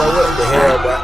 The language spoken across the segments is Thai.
boy, what the hell, boy?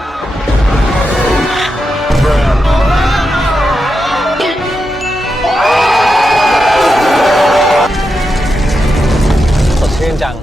สดชื่นจัง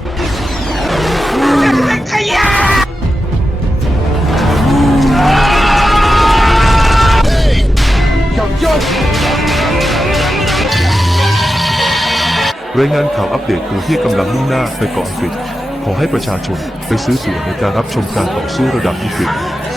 รายงานข่าวอัปเดตขณะที่กำลังมุ่งหน้าไปเกาะอังกฤษ ขอให้ประชาชนไปซื้อตั๋วในการรับชมการต่อสู้ระดับอังกฤษ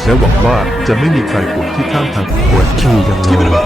และหวังว่าจะไม่มีใครป่วยที่ข้างทางปวดคิวยังรอ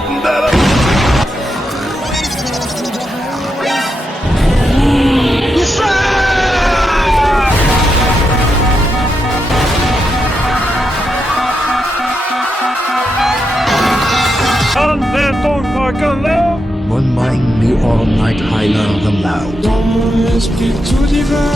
one all night, I love loud. Dans mon esprit tout divin,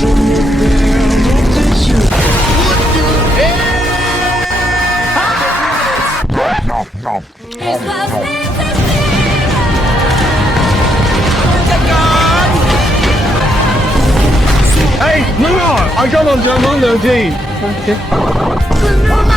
je me perds dans tes yeux. Hey, I got on German, okay? Okay.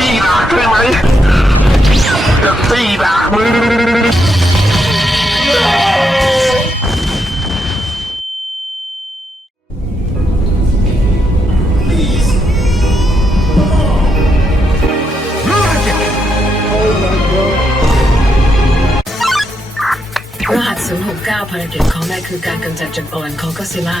หัส 069 ภารกิจของนายคือการกำจัดจุดอ่อนของก็ซิล่า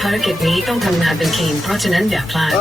ภารกิจนี้ต้องทำงานเป็นทีม เพราะฉะนั้นอย่าพลาด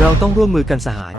เราต้องร่วมมือกันสหาย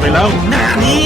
บริโภคนั่นนี่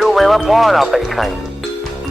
รู้ไหมว่าพ่อเราเป็นใคร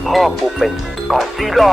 พ่อกูเป็นกอดซิลลา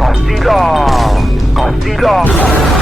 กอดซิลลากอดซิลลา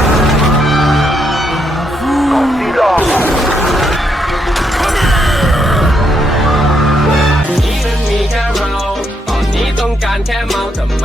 การแค่เมาทำไม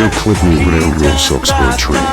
The Clinton Railroad Sox were trained.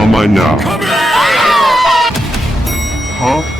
On my now. Huh?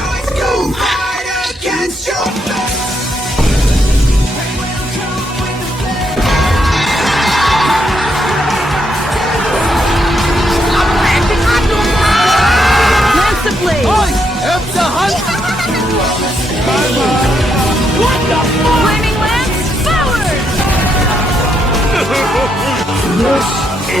สุ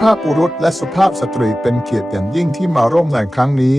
ภาพบุรุษและสุภาพสตรีเป็นเกียรติอย่างยิ่งที่มาร่วมงานครั้งนี้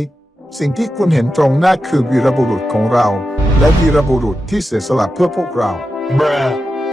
สิ่งที่คุณเห็นตรงหน้าคือวีรบุรุษของเรา และวีรบุรุษที่เสียสละเพื่อพวกเรา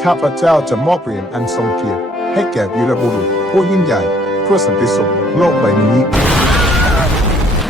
ข้าพเจ้าจะมอบเหรียญอันทรงเกียรติให้แก่วีรบุรุษผู้ยิ่งใหญ่เพื่อสันติสุขโลกใบนี้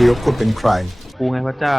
ดี๋ยวคุณเป็นใคร กูไงพระเจ้า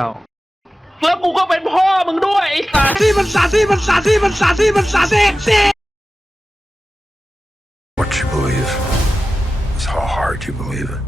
แล้วกูก็เป็นพ่อมึงด้วยไอ้สาที่มันสาที่มันสาที่มันสาที่มันสาเซ่เซ่ What you believe is how hard you believe it.